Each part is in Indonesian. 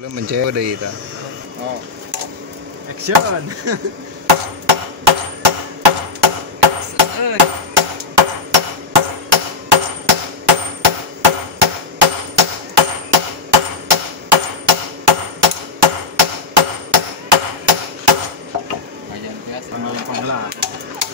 Belum mencari deh kita. Oh. Action. Lumayan biasa. Tanggal 18.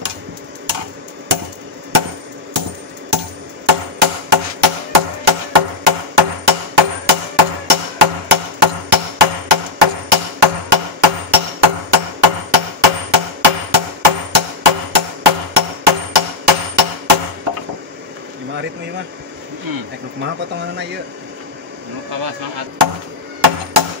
tambah semangat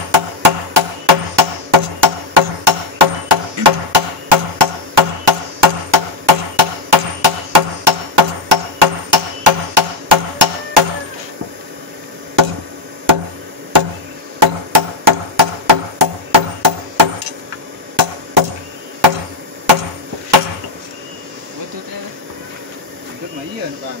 iya nu kan.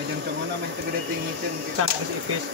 Mejan congona mah teu gede tinggi can geus ipis.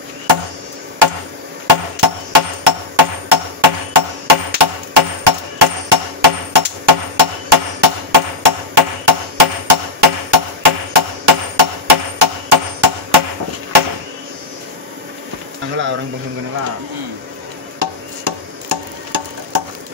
Anglah orang bungkung kena lah.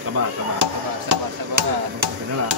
Sabar, sabar. Sabar, sabar, sabar. Kena lah.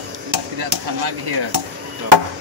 Tidak tahan lagi ya. Tuh.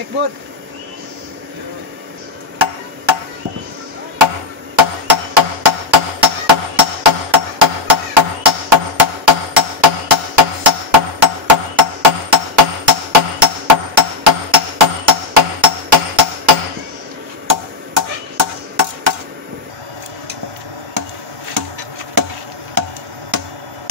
Mike Wood.